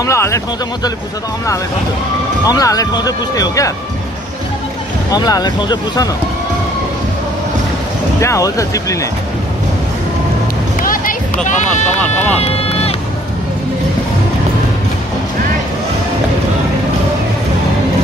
अम्ला हाल्ने ठाउँ चाहिँ मजाले पुछ त। अम्ला हाल्ने ठाउँ चाहिँ अम्ला हाल्ने ठाउँ चाहिँ पुस्ने हो क्या? अम्ला हाल्ने ठाउँ चाहिँ पुछ न। त्यहाँ हो त चिप्लिने ल कमाल कमाल कमाल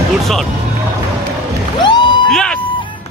गुड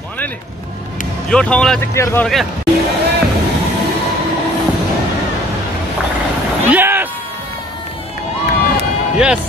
भने नि। यो ठाउँलाई चाहिँ केयर गर क्या? यस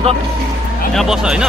यहाँ आउ त? यहाँ बस होइन?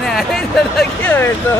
हाने हाने छ त के हो यस्तो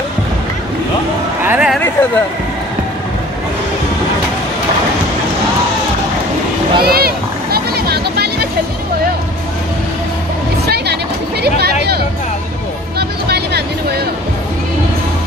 हाने हाने छ त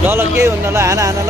ल ल केही हुन्न ल हान हान ल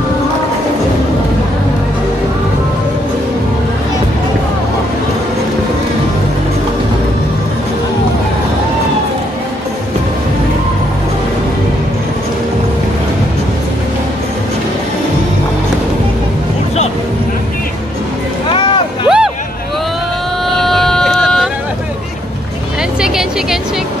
And chicken, chicken, chicken.